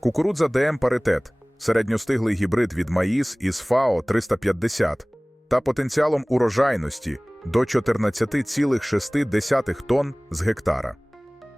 Кукурудза ДМ паритет, середньостиглий гібрид від Маїс із ФАО 350 та потенціалом урожайності до 14,6 тонн з гектара.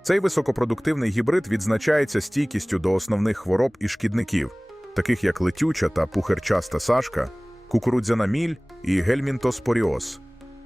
Цей високопродуктивний гібрид відзначається стійкістю до основних хвороб і шкідників, таких як летюча та пухирчаста сашка, кукурудзяна міль і гельмінтоспоріоз.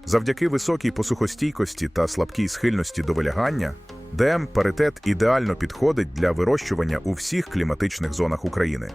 Завдяки високій посухостійкості та слабкій схильності до вилягання, ДМ паритет ідеально підходить для вирощування у всіх кліматичних зонах України.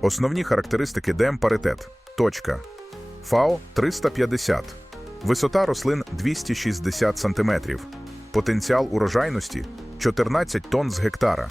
Основні характеристики ДМ паритет. Точка. ФАО 350. Висота рослин 260 см. Потенціал урожайності 14 тонн з гектара.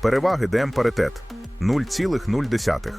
Переваги ДМ паритет 0,0.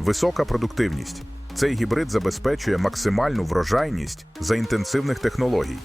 Висока продуктивність. Цей гібрид забезпечує максимальну врожайність за інтенсивних технологій,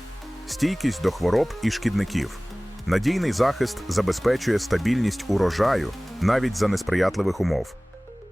стійкість до хвороб і шкідників. Надійний захист забезпечує стабільність урожаю навіть за несприятливих умов.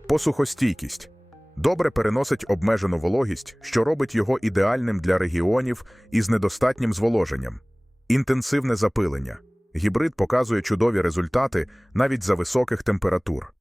Посухостійкість добре переносить обмежену вологість, що робить його ідеальним для регіонів із недостатнім зволоженням. Інтенсивне запилення. Гібрид показує чудові результати навіть за високих температур.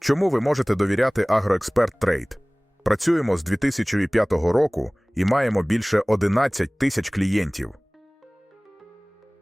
Чому ви можете довіряти Агроексперт Трейд? Працюємо з 2005 року і маємо більше 11 тисяч клієнтів.